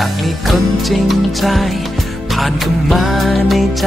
อยากมีคนจริงใจ ผ่านเข้ามาในใจ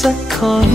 สักคน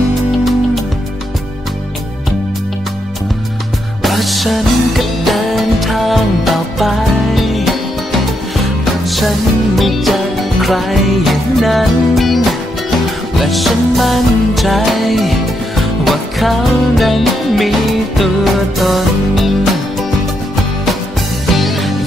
ว่าฉันก็เดินทางต่อไป ฉันไม่เจอใครอย่างนั้น และฉันมั่นใจ ว่าเขานั้นมีตัวตน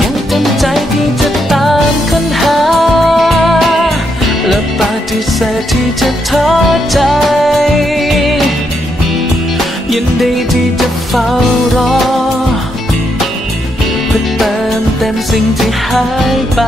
ยังเต็มใจที่จะ ฏิเสธที่จะท้อใจ ยินดีที่จะเฝ้ารอเพื่อเติมเต็มสิ่งที่หายไป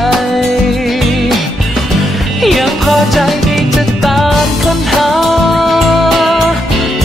ยังพอใจที่จะตามค้นหา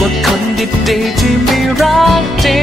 ว่าคนดีๆที่ไม่รักจริ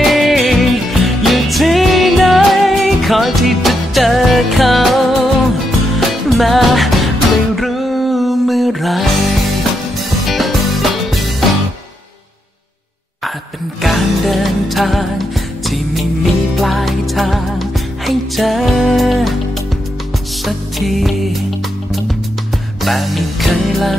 งอยู่ที่ไหนคอยที่จะเจอเขา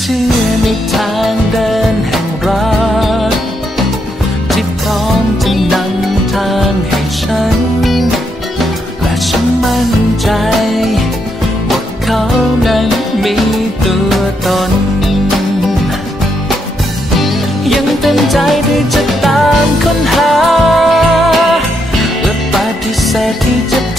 เชื่อในทางเดิน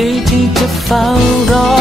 ดีที่จะเฝ้ารอ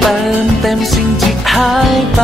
เติมเต็มสิ่งที่หายไป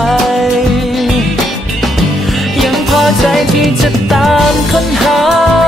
ยังพอใจที่จะตามค้นหาว่า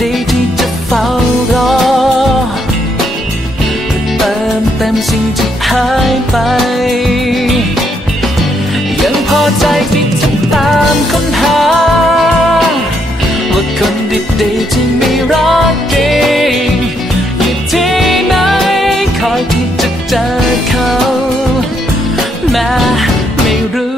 ยิน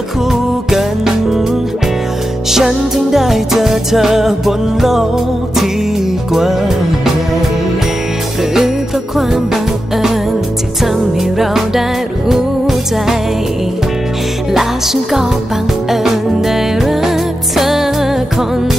มาคู่กัน ฉันถึงได้เจอเธอบนโลกที่กว้างใหญ่หรือเพราะความบังเอิญที่ทำให้เราได้รู้ใจ และฉันก็บังเอิญได้รักเธอคน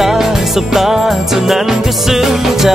ตาสบตาเท่านั้นก็ซึ้งใจ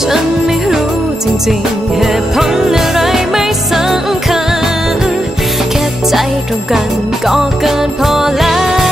ฉันไม่รู้จริงๆเหตุผลอะไรไม่สำคัญ แค่ใจตรงกันก็เกินพอแล้ว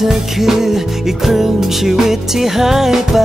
เธอคืออีกครึ่งชีวิตที่หายไป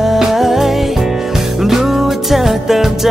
รู้ว่าเธอเติมใจ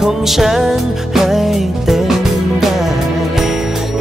ของฉันให้เต็มได้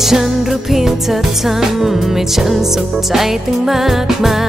ฉันรู้เพียงเธอทำให้ฉันสุขใจตั้งมากมา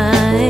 ย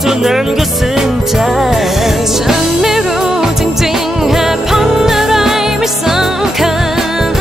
เท่นั้นก็ซึ้งใจ ฉันไม่รู้จริงๆ หาผลอะไรไม่สำคัญ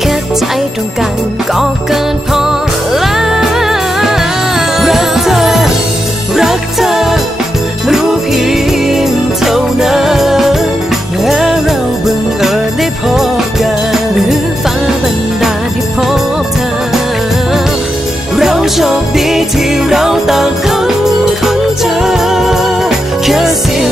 แค่ใจตรงกันก็เกินพอ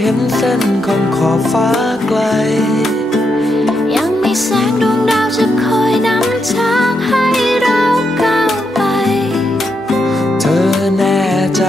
เห็นเส้นของขอบฟ้าไกล ยังมีแสงดวงดาวจะคอยนำทางให้เราก้าวไป เธอแน่ใจ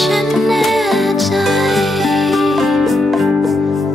ฉันแน่ใจ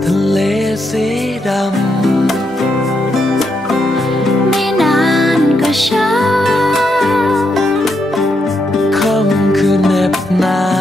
ทะเลสีดำ ไม่นานก็เช้าค่ำคืนเน็บหนาว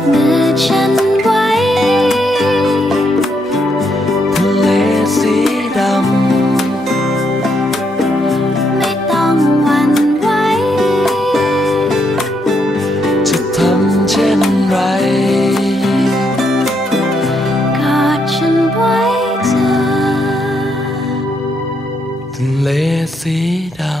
ำ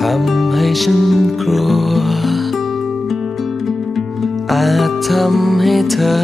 ทำให้ฉันกลัว อาจทำให้เธอ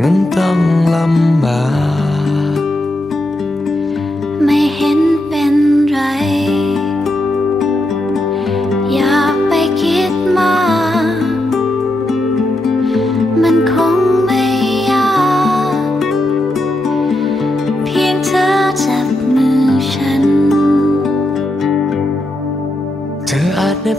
นั้นต้องลำบาก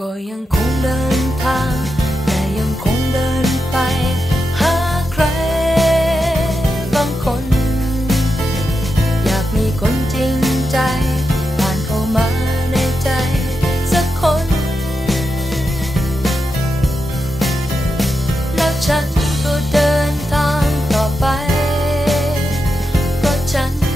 ก็ยั